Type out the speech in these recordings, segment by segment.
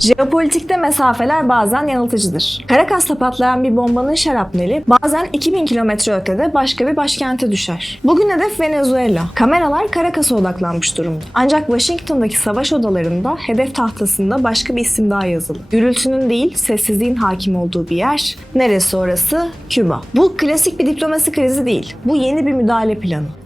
Jeopolitikte mesafeler bazen yanıltıcıdır. Caracas'ta patlayan bir bombanın şarapneli bazen 2000 kilometre ötede başka bir başkente düşer. Bugün hedef Venezuela. Kameralar Caracas'a odaklanmış durumda. Ancak Washington'daki savaş odalarında hedef tahtasında başka bir isim daha yazılı. Gürültünün değil, sessizliğin hakim olduğu bir yer. Neresi orası? Küba. Bu klasik bir diplomasi krizi değil. Bu yeni bir müdahale planı.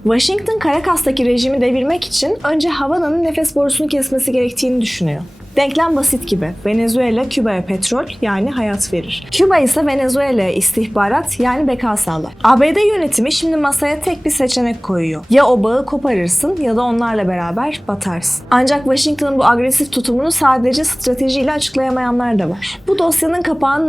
Washington, Caracas'taki rejimi devirmek için önce Havana'nın nefes borusunu kesmesi gerektiğini düşünüyor. Denklem basit gibi. Venezuela Küba'ya petrol yani hayat verir. Küba ise Venezuela'ya istihbarat yani beka sağlar. ABD yönetimi şimdi masaya tek bir seçenek koyuyor. Ya o bağı koparırsın ya da onlarla beraber batarsın. Ancak Washington'ın bu agresif tutumunu sadece stratejiyle açıklayamayanlar da var. Bu dosyanın kapağının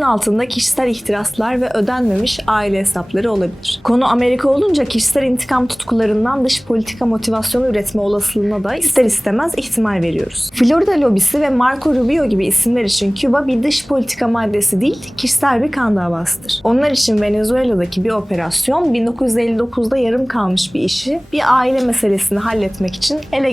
altında kişisel ihtiraslar ve ödenmemiş aile hesapları olabilir. Konu Amerika olunca kişisel intikam tutkularından dış politika motivasyonu üretme olasılığına da ister istemez ihtimal veriyoruz. Florida lobisi ve Marco Rubio gibi isimler için Küba bir dış politika maddesi değil, kişisel bir kan davasıdır. Onlar için Venezuela'daki bir operasyon 1959'da yarım kalmış bir işi bir aile meselesini halletmek için ele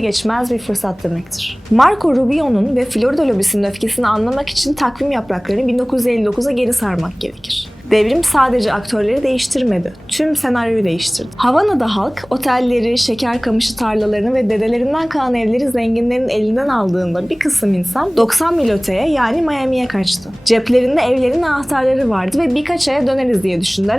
geçmez bir fırsat demektir. Marco Rubio'nun ve Florida lobisinin öfkesini anlamak için takvim yapraklarını 1959'a geri sarmak gerekir. Devrim sadece aktörleri değiştirmedi. Tüm senaryoyu değiştirdi. Havana'da halk otelleri, şeker kamışı tarlalarını ve dedelerinden kalan evleri zenginlerin elinden aldığında bir kısım insan 90 mil öteye yani Miami'ye kaçtı. Ceplerinde evlerin anahtarları vardı ve birkaç aya döneriz diye düşündüler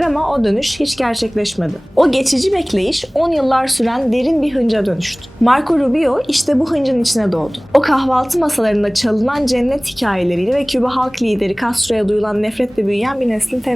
ama o dönüş hiç gerçekleşmedi. O geçici bekleyiş 10 yıllar süren derin bir hınca dönüştü. Marco Rubio işte bu hıncın içine doğdu. O kahvaltı masalarında çalınan cennet hikayeleriyle ve Küba halk lideri Castro'ya duyulan nefretle büyüyen bir neslin temsilcisi.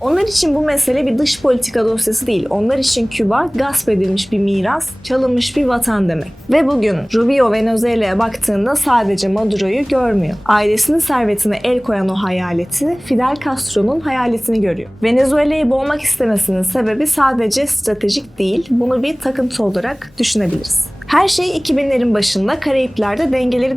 Onlar için bu mesele bir dış politika dosyası değil. Onlar için Küba gasp edilmiş bir miras, çalınmış bir vatan demek. Ve bugün Rubio Venezuela'ya baktığında sadece Maduro'yu görmüyor. Ailesinin servetine el koyan o hayaleti, Fidel Castro'nun hayaletini görüyor. Venezuela'yı boğmak istemesinin sebebi sadece stratejik değil, bunu bir takıntı olarak düşünebiliriz. Her şey 2000'lerin başında Karayipler'de dengeleri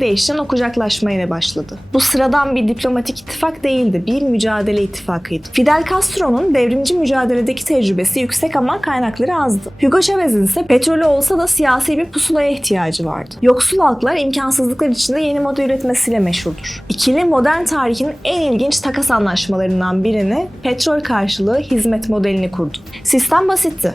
değiştiren o kucaklaşmayla başladı. Bu sıradan bir diplomatik ittifak değildi, bir mücadele ittifakıydı. Fidel Castro'nun devrimci mücadeledeki tecrübesi yüksek ama kaynakları azdı. Hugo Chavez'in ise petrolü olsa da siyasi bir pusulaya ihtiyacı vardı. Yoksul halklar imkansızlıklar içinde yeni moda üretmesiyle meşhurdur. İkili modern tarihin en ilginç takas anlaşmalarından birini petrol karşılığı hizmet modelini kurdu. Sistem basitti.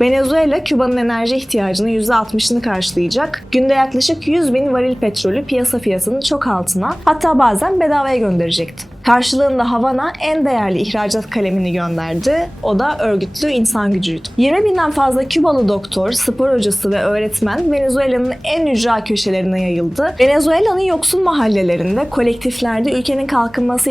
Venezuela, Küba'nın enerji ihtiyacının %60'ını karşılayacak günde yaklaşık 100 bin varil petrolü piyasa fiyatının çok altına hatta bazen bedavaya gönderecekti. Karşılığında Havana en değerli ihracat kalemini gönderdi. O da örgütlü insan gücüydü. 20 binden fazla Kübalı doktor, spor hocası ve öğretmen Venezuela'nın en ücra köşelerine yayıldı. Venezuela'nın yoksul mahallelerinde, kolektiflerde ülkenin kalkınması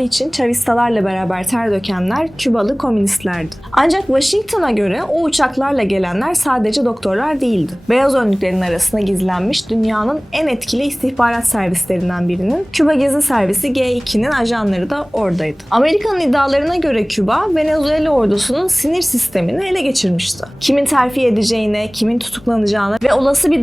için çavistalarla beraber ter dökenler Kübalı komünistlerdi. Ancak Washington'a göre o uçaklarla gelenler sadece doktorlar değildi. Beyaz önlüklerin arasına gizlenmiş dünyanın en etkili istihbarat servislerinden birinin Küba Gezi Servisi G2'nin ajanları da oradaydı. Amerika'nın iddialarına göre Küba, Venezuela ordusunun sinir sistemini ele geçirmişti. Kimin terfi edeceğine, kimin tutuklanacağına ve olası bir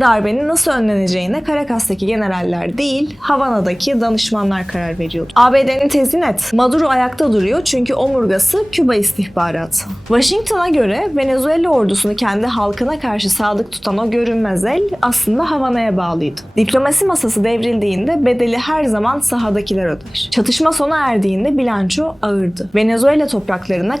darbenin nasıl önleneceğine Caracas'taki generaller değil, Havana'daki danışmanlar karar veriyordu. ABD'nin tezi net. Maduro ayakta duruyor çünkü omurgası Küba istihbaratı. Washington'a göre Venezuela ordusunu kendi halkına karşı sadık tutan o görünmez el aslında Havana'ya bağlıydı. Diplomasi masası devrildiğinde bedeli her zaman sahadakiler öder. Çatışma sona erdiğinde bilanço ağırdı. Venezuela topraklarına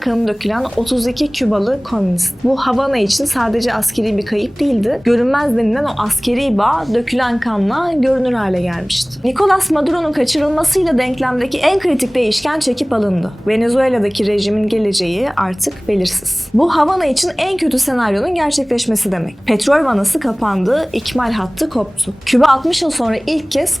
kanı dökülen 32 Kübalı komünist. Bu Havana için sadece askeri bir kayıp değildi. Görünmez denilen o askeri bağ dökülen kanla görünür hale gelmişti. Nicolas Maduro'nun kaçırılmasıyla denklemdeki en kritik değişken çekip alındı. Venezuela'daki rejimin geleceği artık belirsiz. Bu Havana için en kötü senaryonun gerçekleşmesi demek. Petrol vanası kapandı, ikmal hattı koptu. Küba 60 yıl sonra ilk kez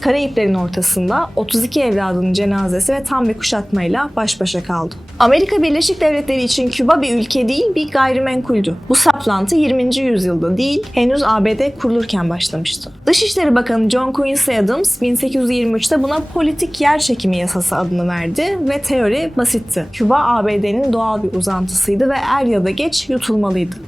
Karayiplerin ortasında 32 evladının cenazesi ve tam bir kuşatmayla baş başa kaldı. Amerika Birleşik Devletleri için Küba bir ülke değil bir gayrimenkuldü. Bu saplantı 20. yüzyılda değil henüz ABD kurulurken başlamıştı. Dışişleri Bakanı John Quincy Adams 1823'te buna politik yer çekimi yasası adını verdi ve teori basitti. Küba ABD'nin doğal bir uzantısıydı ve er ya da geç yutulmalıydı.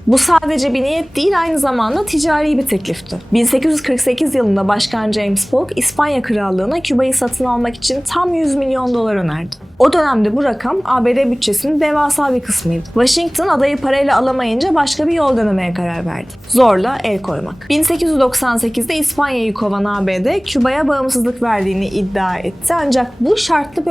Bu sadece bir niyet değil aynı zamanda ticari bir teklifti. 1848 yılında Başkan James Polk İspanya Krallığı'na Küba'yı satın almak için tam 100 milyon dolar önerdi. O dönemde bu rakam ABD bütçesinin devasa bir kısmıydı. Washington adayı parayla alamayınca başka bir yol denemeye karar verdi. Zorla el koymak. 1898'de İspanya'yı kovan ABD, Küba'ya bağımsızlık verdiğini iddia etti ancak bu şartlı bir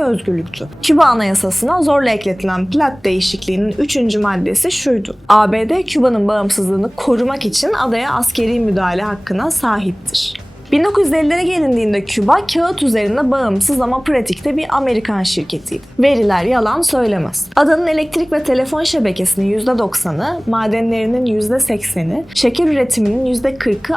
özgürlüktü. Küba Anayasası'na zorla ekletilen plat değişikliğinin 3. maddesi şuydu. ABD, Küba'nın bağımsızlığını korumak için adaya askeri müdahale hakkına sahiptir. 1950'lere gelindiğinde Küba kağıt üzerinde bağımsız ama pratikte bir Amerikan şirketiydi. Veriler yalan söylemez. Adanın elektrik ve telefon şebekesinin %90'ı, madenlerinin %80'i, şeker üretiminin %40'ı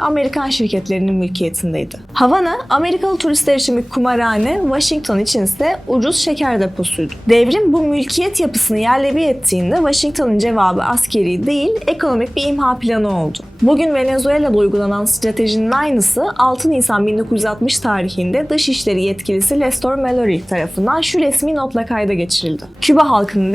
Amerikan şirketlerinin mülkiyetindeydi. Havana, Amerikalı turistler için bir kumarhane, Washington için ise ucuz şeker deposuydu. Devrim bu mülkiyet yapısını yerle bir ettiğinde Washington'ın cevabı askeri değil, ekonomik bir imha planı oldu. Bugün Venezuela'da uygulanan stratejinin aynısı 6 Nisan 1960 tarihinde Dışişleri yetkilisi Lester Mallory tarafından şu resmi notla kayda geçirildi. Küba halkının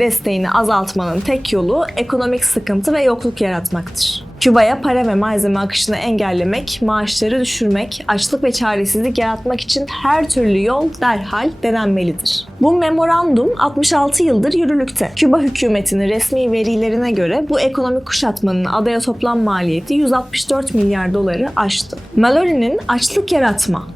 desteğini azaltmanın tek yolu ekonomik sıkıntı ve yokluk yaratmaktır. Küba'ya para ve malzeme akışını engellemek, maaşları düşürmek, açlık ve çaresizlik yaratmak için her türlü yol derhal denenmelidir. Bu memorandum 66 yıldır yürürlükte. Küba hükümetinin resmi verilerine göre bu ekonomik kuşatmanın adaya toplam maliyeti 164 milyar doları aştı. Mallory'nin açlık yaratma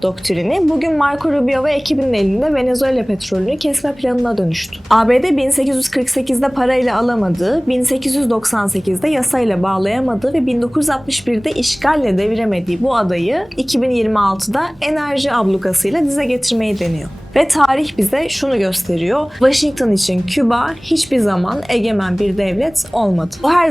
doktrini bugün Marco Rubio ve ekibinin elinde Venezuela petrolünü kesme planına dönüştü. ABD 1848'de parayla alamadığı, 1898'de yasayla bağlayamadığı ve 1961'de işgalle deviremediği bu adayı 2026'da enerji ablukasıyla dize getirmeyi deniyor. Ve tarih bize şunu gösteriyor. Washington için Küba hiçbir zaman egemen bir devlet olmadı. O her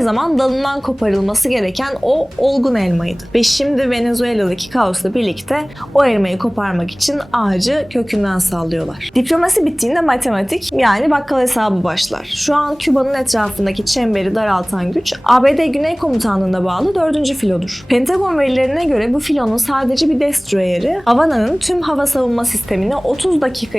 zaman dalından koparılması gereken o olgun elmaydı. Ve şimdi Venezuela'daki kaosla birlikte o elmayı koparmak için ağacı kökünden sallıyorlar. Diplomasi bittiğinde matematik yani bakkal hesabı başlar. Şu an Küba'nın etrafındaki çemberi daraltan güç ABD Güney Komutanlığı'na bağlı 4. filodur. Pentagon verilerine göre bu filonun sadece bir destroyeri Havana'nın tüm hava savunma sistemini 30 dakika dakika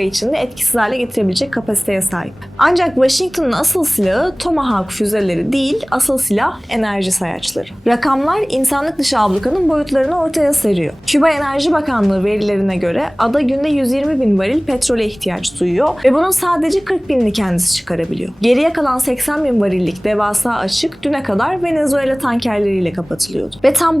içinde etkisiz hale getirebilecek kapasiteye sahip. Ancak Washington'ın asıl silahı Tomahawk füzeleri değil, asıl silah enerji sayaçları. Rakamlar insanlık dışı ablukanın boyutlarını ortaya seriyor. Küba Enerji Bakanlığı verilerine göre ada günde 120 bin varil petrole ihtiyaç duyuyor ve bunun sadece 40 binini kendisi çıkarabiliyor. Geriye kalan 80 bin varillik devasa açık düne kadar Venezuela tankerleriyle kapatılıyordu. Ve tam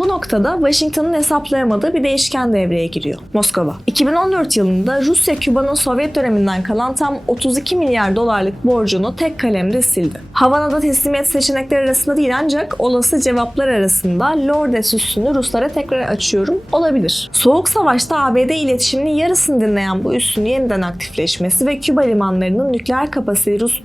bu noktada Washington'ın hesaplayamadığı bir değişken devreye giriyor. Moskova. 2014 yılında Rusya Küba'nın Sovyet döneminden kalan tam 32 milyar dolarlık borcunu tek kalemde sildi. Havana'da teslimiyet seçenekleri arasında değil ancak olası cevaplar arasında Lordes üssünü Ruslara tekrar açıyorum olabilir. Soğuk Savaş'ta ABD iletişiminin yarısını dinleyen bu üssün yeniden aktifleşmesi ve Küba limanlarının nükleer kapasiteli Rus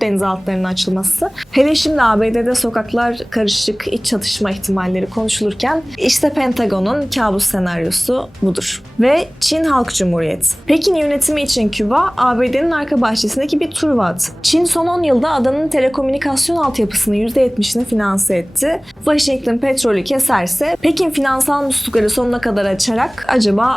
denizaltılarına açılması hele şimdi ABD'de sokaklar karışık iç çatışma ihtimalleri konuşulurken işte Pentagon'un kabus senaryosu budur. Ve Çin Halk Cumhuriyeti. Pekin yönetimi için Küba, ABD'nin arka bahçesindeki bir turva attı. Çin son 10 yılda adanın telekomünikasyon altyapısının %70'ini finanse etti. Washington petrolü keserse Pekin finansal muslukları sonuna kadar açarak acaba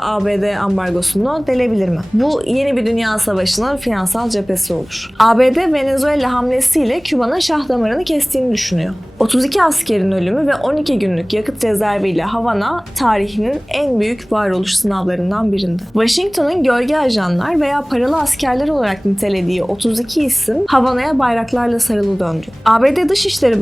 ABD ambargosunu delebilir mi? Bu yeni bir dünya savaşının finansal cephesi olur. ABD Venezuela hamlesiyle Küba'nın şah damarını kestiğini düşünüyor. 32 askerin ölümü ve 12 günlük yakıt rezerviyle Havana tarihinin en büyük varoluş sınavlarından birinde. Washington'ın gölge ajanlar veya paralı askerler olarak nitelediği 32 isim Havana'ya bayraklarla sarılı döndü. ABD Dışişleri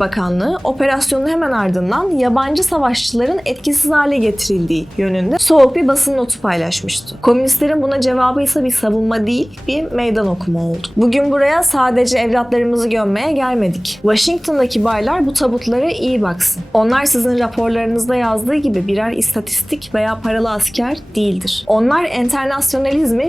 Bakanlığı operasyonun hemen ardından yabancı savaşçıların etkisiz hale getirildiği yönünde soğuk bir basın notu paylaşmıştı. Komünistlerin buna cevabı ise bir savunma değil, bir meydan okuma oldu. Bugün buraya sadece evlatlarımızı gömmeye gelmedik. Washington'daki baylar bu tabutlara iyi baksın. Onlar sizin raporlarınızda yazdığı gibi birer istatistik veya paralı asker değildir. Onlar enternasyonalizmin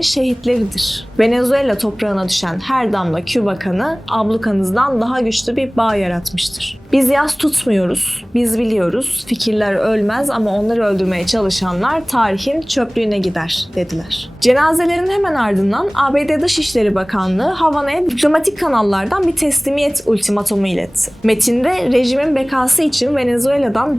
şehitleridir. Venezuela toprağına düşen her damla Küba kanı ablukanızdan daha güçlü bir bağ yaratmıştır. Biz yas tutmuyoruz, biz biliyoruz. Fikirler ölmez ama onları öldürmeye çalışanlar tarihin çöplüğüne gider dediler. Cenazelerin hemen ardından ABD Dışişleri Bakanlığı Havana'ya diplomatik kanallardan bir teslimiyet ultimatomu iletti. Metinde rejimin bekası için Venezuela'dan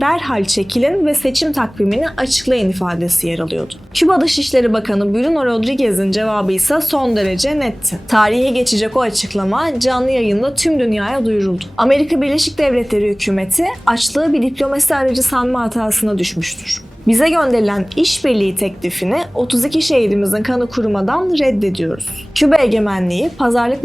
derhal çekilin ve seçim takvimini açıklayın ifadesi yer alıyordu. Küba Dışişleri Bakanı Bruno Rodriguez'in cevabı ise son derece netti. Tarihe geçecek o açıklama canlı yayında tüm dünyaya duyuruldu. Amerika Birleşik Devletleri hükümeti açlığı bir diplomasi aracı sanma hatasına düşmüştür. Bize gönderilen işbirliği teklifini 32 şehidimizin kanı kurumadan reddediyoruz. Küba egemenliği pazarlık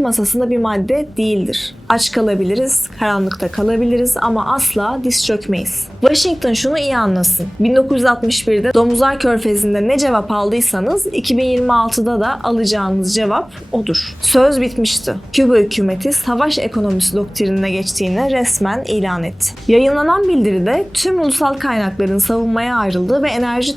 masasında bir madde değildir. Aç kalabiliriz, karanlıkta kalabiliriz ama asla diz çökmeyiz. Washington şunu iyi anlasın. 1961'de Domuzlar Körfezi'nde ne cevap aldıysanız 2026'da da alacağınız cevap odur. Söz bitmişti. Küba hükümeti savaş ekonomisi doktrinine geçtiğini resmen ilan etti. Yayınlanan bildiride tüm ulusal kaynakların savunmaya ayrıldığı ve enerji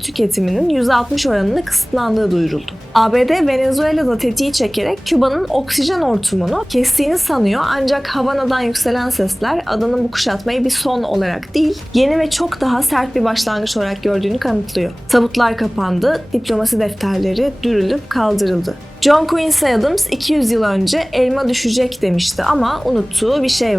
tüketiminin %60 oranında kısıtlandığı duyuruldu. ABD Venezuela'da tetiği çekerek Küba'nın oksijen hortumunu kestiğini sanıyor ancak Havana'dan yükselen sesler adanın bu kuşatmayı bir son olarak değil, yeni ve çok daha sert bir başlangıç olarak gördüğünü kanıtlıyor. Tabutlar kapandı, diplomasi defterleri dürülüp kaldırıldı. John Quincy Adams 200 yıl önce elma düşecek demişti ama unuttuğu bir şey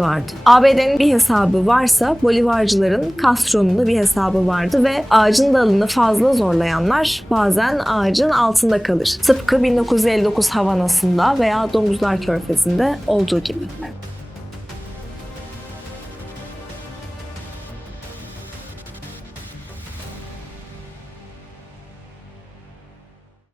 vardı. ABD'nin bir hesabı varsa Bolivarcıların Castro'nun da bir hesabı vardı ve ağacın dalını fazla zorlayanlar bazen ağacın altında kalır. Tıpkı 1959 Havana'sında veya Domuzlar Körfezi'nde olduğu gibi.